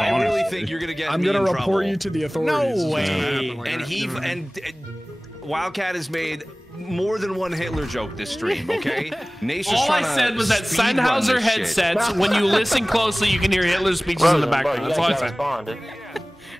I honest. really think you're gonna get. I'm me gonna in report trouble. you to the authorities. No is what's gonna way. like And he you know what I mean? and, and Wildcat has made more than one Hitler joke this stream. Okay, Nate's All I said was that speed Sennheiser headsets, when you listen closely, you can hear Hitler's speeches in the background. That's all I said.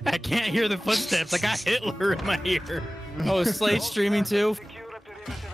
I can't hear the footsteps. I got Hitler in my ear. Oh, is Slade streaming too?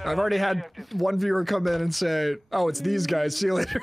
I've already had one viewer come in and say, "Oh, it's these guys. See you later."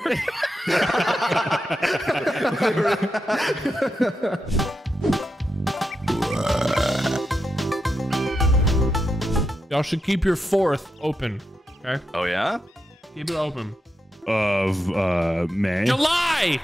Y'all should keep your fourth open. Okay? Oh yeah. Keep it open. Of uh, May. July!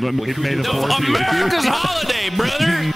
May, May the The fourth. be. America's holiday, brother!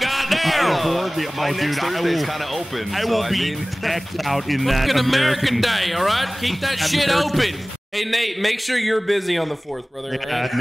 Goddamn! Fourth, the- My oh, next dude, I Thursday's will, kind of open. I so will I be mean, decked out in that Fucking American American Day, all right? Keep that shit open. Hey, Nate, make sure you're busy on the fourth, brother. all right?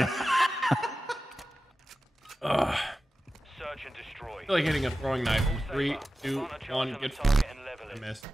Uh, Search and destroy. I feel like hitting a throwing knife. in Three, two, one, get Target and level I missed.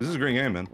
this is a great game, man.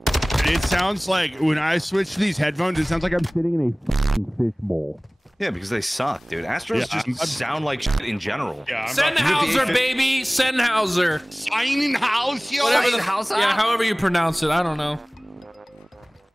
it sounds like when I switch to these headphones, it sounds like I'm sitting in a fucking fish bowl. Yeah, because they suck, dude. Astros Yeah, just I'm- I'm- sound like shit in general. Yeah, Sennhauser, baby! Sennhauser! Signing house, yo. Whatever the Yeah, however you pronounce it, I don't know.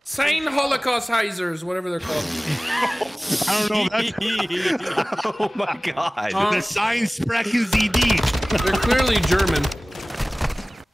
Sane Holocaust Heisers, whatever they're called. I don't know. if That's Oh my god. Uh, the sign sprechen Sie dich. They're clearly German.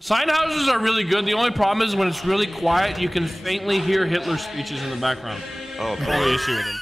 Sign houses are really good. The only problem is when it's really quiet, you can faintly hear Hitler's speeches in the background. oh, That's the only issue with them.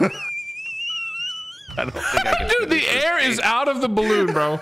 I don't think I can. Dude, the air is out of the balloon, bro.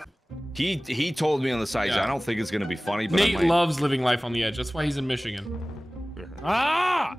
He he told me on the side. Yeah. I don't think it's gonna be funny, but I Nate might. loves living life on the edge. That's why he's in Michigan. Ah!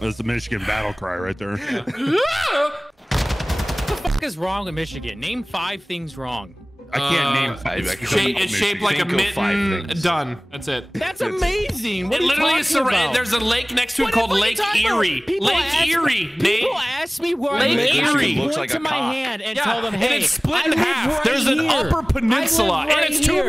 That's the Michigan battle cry right there. Ah! What the fuck is wrong with Michigan? Name five things wrong. I can't Uh, name. I- I It's, couldn't sha- think it's shaped like a Think of five mitten. Done. That's it. That's amazing. What It literally is talking about? There's a lake next to it What called are Lake? Erie. Lake ask me- Erie, People ask me where Lake I live. Erie. Looks like to my cock. hand and Yeah, tell them, and it's split in half. right There's an upper peninsula, right and it's two here."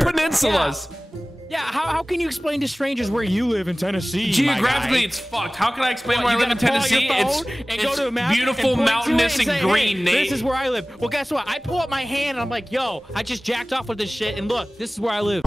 peninsulas. Yeah. Yeah, how, how can you explain to strangers where you live in Tennessee? Geographically, it's fucked. How can I explain What, where I live in gotta pull out your Tennessee? It's, and it's go to a beautiful, and mountainous, it and say, green, hey, Nate. This is where I live. Well, guess what? I pull up my hand and I'm like, yo, I just jacked off with this shit, and look, this is where I live.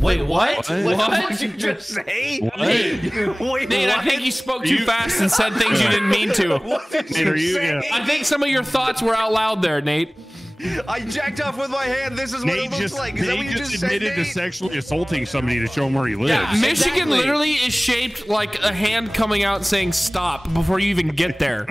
Wait, what? What did you just say? Wait, Nate, I think you spoke too fast and said things you didn't mean to. What did Nate, are you you- say? yeah. I think some of your thoughts were out loud there, Nate. I jacked off with my hand. This is what Nate it looks just, like. Is that what you just just said, admitted to sexually assaulting somebody to show him where he lives. Yeah. Michigan Exactly. literally is shaped like a hand coming out saying stop before you even get there.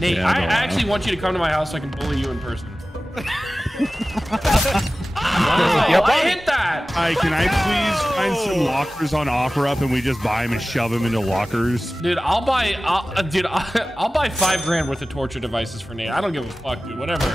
Nate, Yeah, I, I. I actually want you to come to my house so I can bully you in person. Yep. I hit that. Hi, can I please find some lockers on OfferUp and we just buy them and shove them into lockers? Dude, I'll buy, I'll, uh, dude, I'll, I'll buy five grand worth of torture devices for Nate. I don't give a fuck, dude. Whatever.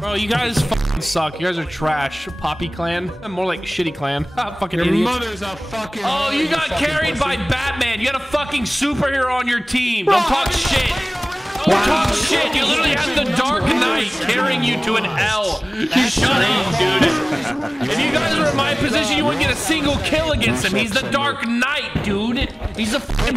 Bro, you guys fucking suck. You guys are trash. Poppy clan. More like shitty clan. fucking Your idiots. mother's a fucking. Oh, you got carried by Batman. You got a fucking superhero on your team. Don't talk shit. Don't talk shit. You literally had the Dark Knight carrying you to an L. Shut up, dude. If you guys were in my position, you wouldn't get a single kill against him. He's the Dark Knight, dude. He's a fucking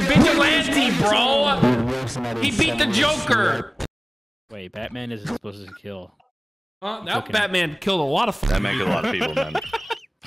vigilante, bro. He beat the Joker. Wait, Batman isn't supposed to kill. Huh? That Okay. Batman killed a lot of That make a lot of people, man.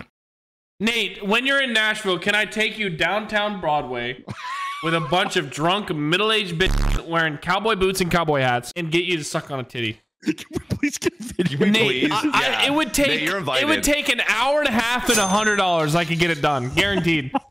Nate, when you're in Nashville, can I take you downtown Broadway with a bunch of drunk, middle-aged bitches wearing cowboy boots and cowboy hats and get you to suck on a titty? please get a video. Nate, Please, I- I- it would Nate, take you're it would take an hour and a half and a hundred dollars. I could get it done, guaranteed.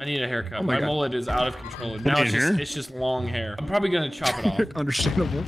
I need a haircut. Oh my my mullet is out of control. Now it's just, it's just long hair. I'm probably gonna chop it off. Understandable.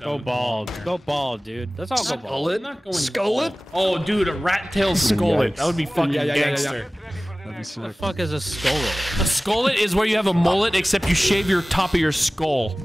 Go bald. Go bald, dude. Let's all go bald. I'm not going Skull it? bald. Oh, dude, a rat tail skullet. That would be fucking Yeah, yeah, yeah, yeah, yeah. gangster. That'd be sick. What the fuck is a skull? A skullet is where you have a mullet, except you shave your top of your skull.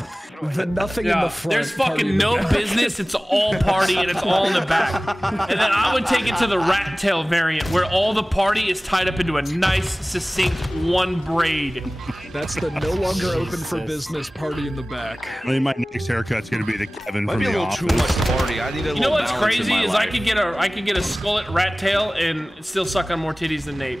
The nothing in the front. there's fucking in the no back. business. It's all party and it's all in the back. And then I would take it to the rat tail variant, where all the party is tied up into a nice, succinct one braid. That's the no longer open for business party in the back. I think my next haircut's gonna be the Kevin Might from be a the little office. too much party. I need a You know what's crazy my is I could get a I could get a skullet rat tail and still suck on more titties than Nate.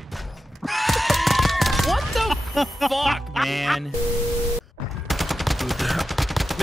What the fuck, man.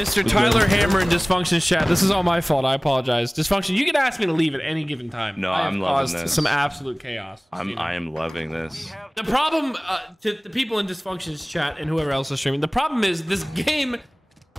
Mr. Tyler Hammer in Dysfunction chat. This is all my fault. I apologize. Dysfunction, you can ask me to leave at any given time. No, I I'm loving this. some absolute chaos. I'm. I am loving this. The problem uh, to the people in Dysfunction's chat and whoever else is streaming, the problem is this game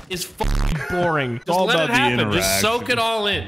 is fucking boring. Just all let it about the happen. Just soak it all in.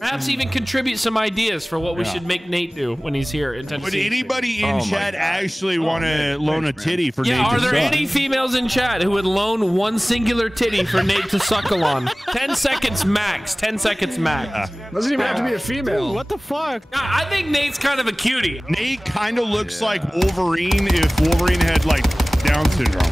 Perhaps even contribute some ideas for what we Yeah. should make Nate do when he's here in Tennessee. Would anybody in Oh my chat God. actually oh, want to loan a titty for Nate to Yeah, Nate are to there suck? any females in chat who would loan one singular titty for Nate to suckle on? 10 seconds max. 10 seconds max. Doesn't even have to be a female. What the fuck? I I think Nate's kind of a cutie. Nate kind of looks like Wolverine if Wolverine had like Down syndrome.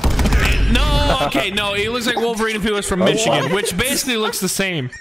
No, okay, no, he looks like Wolverine if he was from oh, Michigan, which basically looks the same.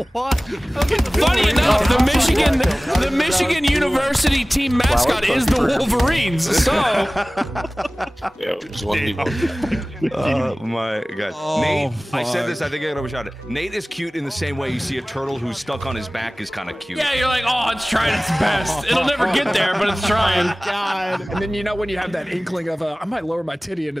What? Funny enough, the Michigan, the Michigan University team mascot is the Wolverines. So Oh my god. Oh, Nate, I said this, I think I got overshot it. Nate is cute in the same way you see a turtle who's stuck on his back is kind of cute. yeah, you're like, oh, it's trying its best. It'll never get there, but it's trying. God. And then you know when you have that inkling of, uh, I might lower my titty into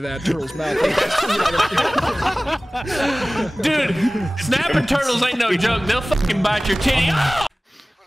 that turtle's mouth. Dude, snapping turtles ain't no joke. They'll fucking bite your titty. Ah!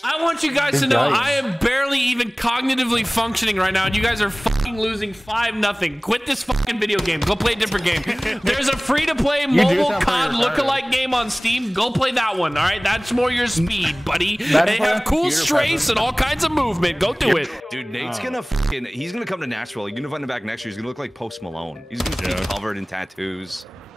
I want you guys to know I am barely even cognitively functioning right now, and you guys are fucking losing five nothing. Quit this fucking video game. Go play a different game. There's a free-to-play mobile COD pretty retarded. lookalike game on Steam. Go play that one. All right, that's more your speed, buddy. They have cool strays and all kinds of movement. Go do it. Dude, Nate's gonna fucking he's gonna come to Nashville. You're gonna find him back next year. He's gonna look like Post Malone. He's gonna Yeah. be covered in tattoos.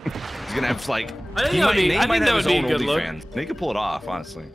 He's gonna have like I think that would might- be- Nate I think might that have would his be a own good look. OnlyFans. Nate could pull it off, honestly.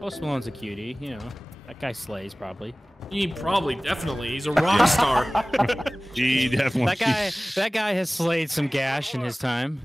Post Malone's a cutie, you know. That guy slays probably. He probably, definitely. He's a rock star. He definitely. That guy, that guy has slayed some gash in his time.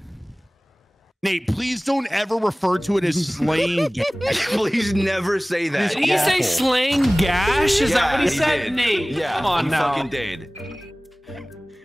Nate, please don't ever refer to it as slaying. Please never say that. Did he say slaying gash? Is that what he, Yeah, said? did. Nate, Yeah, come on he now. fucking did.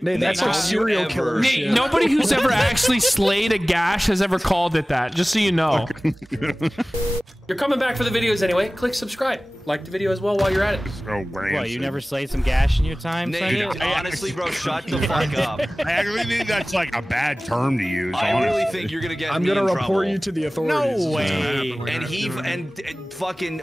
Nate, that's Nate, like serial ever- killer Nate, shit. nobody who's ever actually slayed a gash has ever called it that, just so you know. you're coming back for the videos anyway. Click subscribe. Like the video as well while you're at it. Oh, What, you never slayed some gash in your time, Nate, Sonny? honestly, bro, shut the fuck up. I actually think that's like a bad term to use. I honestly. really think you're gonna get I'm me gonna in report trouble. you to the authorities. No way. And he and, and fucking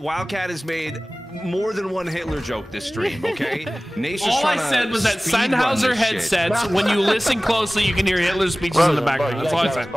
Wildcat has made more than one Hitler joke this stream, okay? Nate's just All I said was that speed run Sennheiser this shit. headsets, when you listen closely, you can hear Hitler's speeches in the background. That's all I said.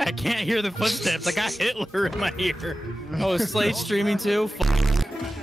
I can't hear the footsteps. I got Hitler in my ear. Oh, is Slade streaming too?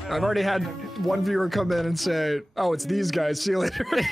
I've already had one viewer come in and say, "Oh, it's these guys. See you later." I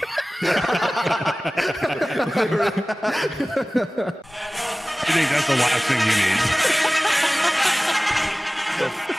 think that's the last thing he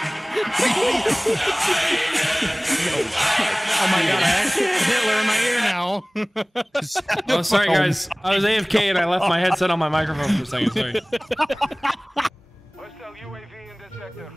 needs. Oh my god, I actually have Hitler in my ear now. Oh, sorry, guys. I was AFK and I left my headset on my microphone for a second. Sorry. Hostile UAV in this sector.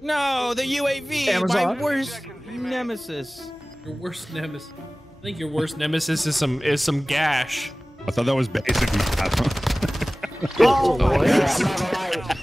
no, the UAV, Amazon? my worst nemesis. Your worst nemesis. I think your worst nemesis is some is some gash. I thought that was basically. oh, oh my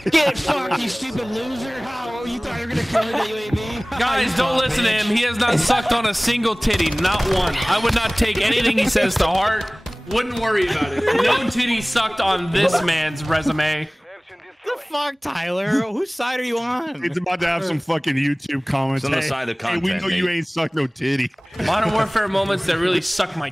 god! Get fucked, you stupid loser! How you thought you were gonna kill me the UAV? Guys, don't listen to him. He has not sucked on a single titty, not one. I would not take anything he says to heart. Wouldn't worry about it. No titty sucked on this man's resume. Search The fuck, Tyler? Whose side are you on? It's about to have some fucking YouTube comments. It's on the side of hey, we content, know you ain't sucked no titty. Modern Warfare moments that really suck my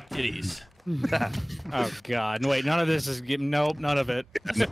titties. Oh god, wait, none of this is getting. Nope, none of it.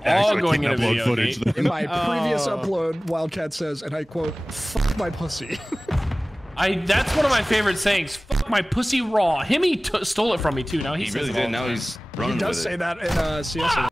All going can't in a video, footage. Nate. In my previous Oh. upload, Wildcat says, and I quote, "Fuck my pussy." I that's one of my favorite sayings. Fuck my pussy raw. Him he t- stole it from me too. Now he, He says really it all did. Now time. he's he does with say it. that in uh, CS.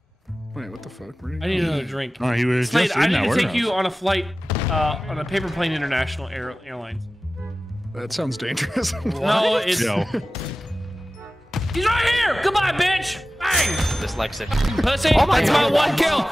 Wait, what the fuck? Where did I need another drink. All right, he was Slade, just I need that to take warehouse. you on a flight uh, on a Paper Plane International Air, Airlines. That sounds dangerous. No, it's Yo, he's right here. Goodbye, bitch. Bang. Dyslexic. Pussy. Oh that's my one kill.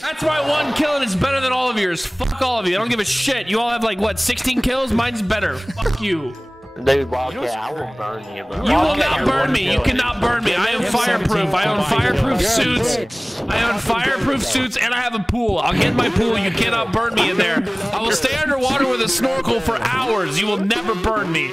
That's my one kill, and it's better than all of yours. Fuck all of you. I don't give a shit. You all have like what, 16 kills? Mine's better. Fuck you. Dude, Wildcat, I will burn you, bro. You will not burn me. You cannot burn me. I am fireproof. I own fireproof suits. I own fireproof suits, and I have a pool. I'll get my pool. You cannot burn me in there. I will stay underwater with a snorkel for hours. You will never burn me.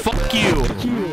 Fuck you.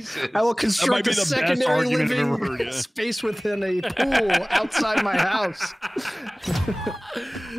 Jesus. I will construct a secondary argument I've ever living heard, yeah. space within a pool outside my house.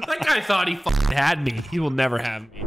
That guy thought he fucking had me. He will never have me.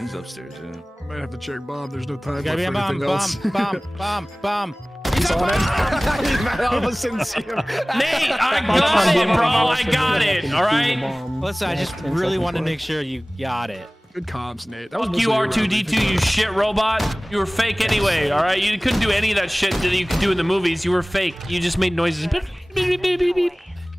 He's upstairs. Yeah. I Might have to check Bob. There's no time Gotta left be a for bomb, anything else. bomb, bomb, bomb, bomb. He's on it. All of a sudden, see him. Nate, I got it, bro. I got it. All right. Listen, I just really want to make sure you got it. Good comms, Nate. That was Fuck you, R2D2, you shit robot. You were fake anyway, all right? You couldn't do any of that shit that you could do in the movies. You were fake. You just made noises.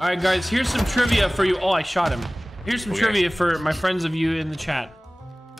All right, guys, here's some trivia for you. Oh, I shot him. Here's some Okay. trivia for my friends of you in the chat.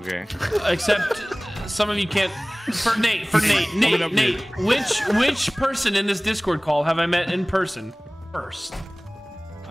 Okay. Except some of you can't. For Nate, for Nate, Nate, up, Nate. Which which person in this Discord call have I met in person first? Uh,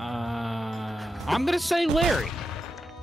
I'm gonna say Larry.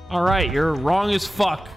All right, you're wrong as fuck.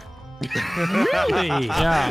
Really? Yeah.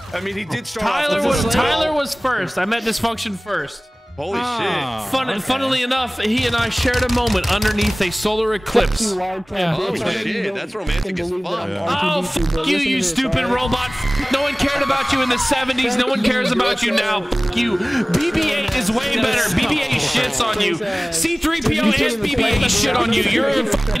I mean, he did start Tyler off with was Tyler was first. I met Dysfunction first. Holy Oh, Fun, okay. Funnily enough, he and I shared a moment underneath a solar eclipse. shit. Oh shit, that's romantic as fuck. Oh, fuck you, you stupid robot. No one cared about you in the 70s. No one cares about you now. F- you. BB-8 is way better. BB-8 shits on you. C-3PO and BB-8 shit on you. You're a fucking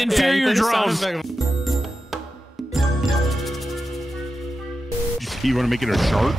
inferior drone. You want to make it a shark?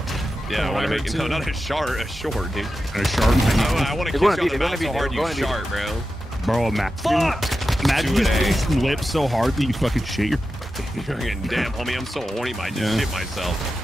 Yeah, I want to make it. No, not a short, a short, dude. A shark? I, I want to They're kick gonna you be- on the they're mouth gonna be- so hard they're you gonna be- shart, bro. Bro, imagine. Fuck! Imagine Do it, just lips so hard that you fucking shit your. Fucking Damn, homie, I'm so horny, I just Yeah. shit myself.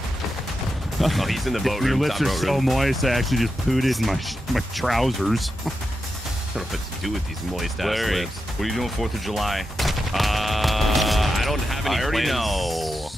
Oh, he's in the boat Your room. lips top are boat so room. moist. I actually just pooted in my my trousers. I don't know what to do with these moist ass Larry, lips. what are you doing Fourth of July? Uh, I don't have any I already plans. know.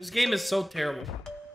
This game is so terrible.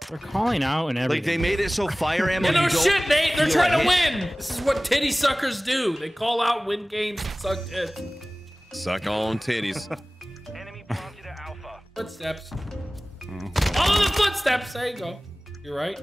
They're calling out and everything. Like they made it so fire ammo. Yeah, no shit, Nate. They're trying to hit. win. This is what titty suckers do. They call out, win games, suck tits. Suck on titties. Enemy planted at Alpha. Footsteps. Follow the footsteps. There you go. You're right.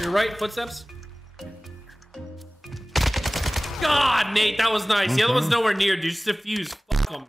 You're right. Footsteps. God, Nate, that was nice. The other one's mm-hmm. nowhere near, dude. Just defuse. Fuck him.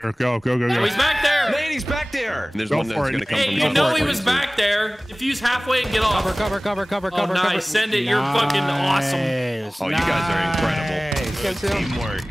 Go, go, go, go. Oh, go. he's back there. Nate, he's back there. There's Go one that's gonna come Hey, from you know he was back there. Defuse halfway and get off. Cover, cover, cover, cover, Oh, cover, nice. cover. Send it. You're fucking awesome. Nice, Oh, you guys are incredible. nice. Good teamwork.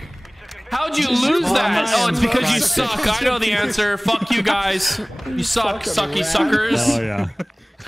How'd you lose that? nice. Oh, it's because you suck. I know the answer. Fuck you guys. You suck, sucky suckers. Oh yeah.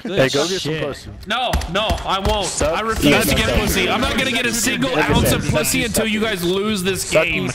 Hey, go get some pussy. No, no, I won't. Suck- I refuse to get suck- pussy. I'm not gonna get a single ounce of pussy until you guys lose this game.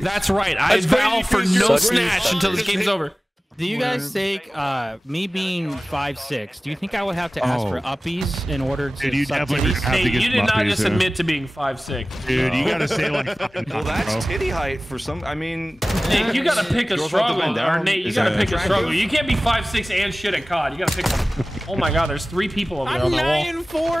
That's right. I vow for no snatch until this game's over. Do you guys think uh, me being five six? Do you think I would have to ask Oh. for uppies in order to Dude, you suck definitely titties? have to Hey, get you did not just yeah. admit to being five six. Dude, you gotta say like. fucking Well, bro. that's titty height for some. I mean, Nate, you gotta pick a Girls like to struggle. Or. Nate, you Is gotta pick a struggle. You can't be five six and shit at COD. You gotta pick one. Oh my God, there's three people over there on I'm nine and four,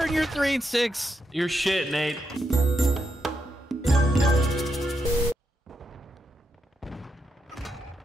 and you're three and six. You're shit, Nate.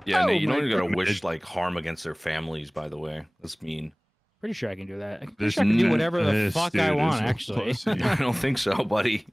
yeah, Oh Nate, you my don't even gotta wish like harm against their families. By the way, that's mean. Pretty sure I can do that. I'm pretty This sure I can do whatever the fuck I want. Actually. I don't think so, buddy.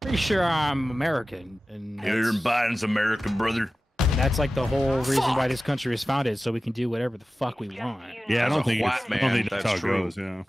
pretty sure I'm American, and You're that's, Biden's America, brother. That's like the whole reason why this country was founded, so we can do whatever the fuck we want. Yeah, I don't think it's, white I don't think that's, that's how it true. goes. Yeah.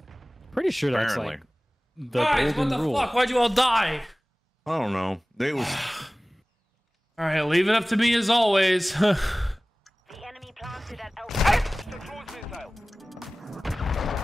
Pretty sure that's Apparently. like the Guys, what the rule. fuck? Why'd you all die? I don't know. They was. All right, leave it up to me as always. The enemy planted at Alpha.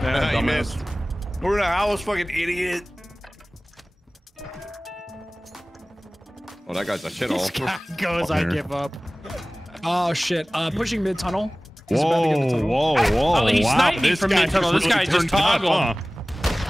Yeah, you missed. We're in a house, fucking idiot. Oh, that guy's a shithole. Guy goes, I There. give up. Oh shit! Uh, pushing mid tunnel. He's about to get the Whoa, tunnel. whoa, whoa! Oh, he wow, sniped me this from mid-tunnel. This guy really just turned up, toggled. huh?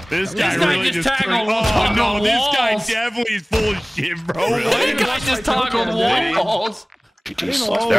This guy guy really just just turned- toggled Oh no, on this guy definitely is full of shit, bro. That guy just toggled walls. Holy!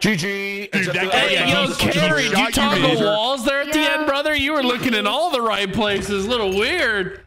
GG. Dude, that guy, Hey, yeah, yo, he fucking Carrie, did you toggle walls there at the end, brother? You were looking in all the right places. A little weird.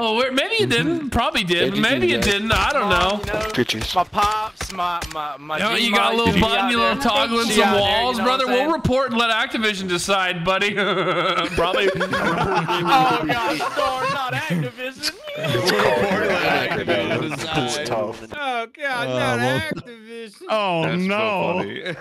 Oh, where, maybe you didn't. Probably did. but maybe you didn't. I don't know. Bitches. My pops, my my my. You, know, you got a little button, you little toggling some out there, walls, you know brother. We'll report and let Activision decide, buddy. Probably. Oh gosh, darn, not Activision. It's tough. Oh god, Uh, not well- Activision. Oh That's no. so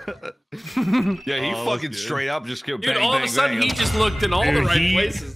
funny. yeah, he Oh, fucking straight up just go Dude, bang, all bang, of a sudden bang. he just looked in all the right he- places.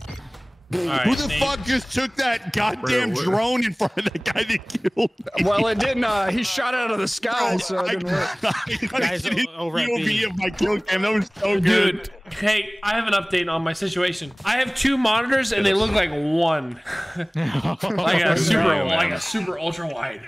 All right, Who the Nate. fuck just took that goddamn Where- where- drone in front of the guy that killed me? Well, it didn't. Uh, he shot out of the sky, so it I, didn't work. I couldn't Guys get his o- over at B. POV of my kill cam. That was so good. Dude, hey, I have an update on my situation. I have two monitors and they look like one, like a super, man. like a super ultra wide.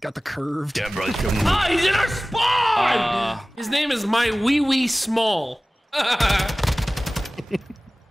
Got the curved. Yeah, bro. come Ah, he's in our spawn. His name is my wee wee small.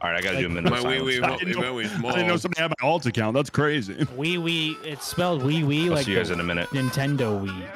All right, I gotta do a minute. of silence. I didn't, know, I didn't know somebody had my alt account. That's crazy. Wee wee. It's spelled wee wee I'll like see you guys in a minute. Nintendo Wii.